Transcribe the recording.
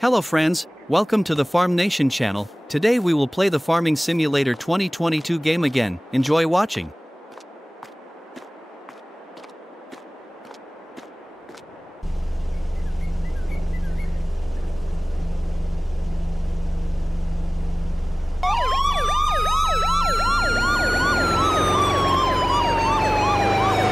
Hello friends, welcome to the Farm Nation channel. Today we will play the Farming Simulator 2022 game again. Enjoy watching.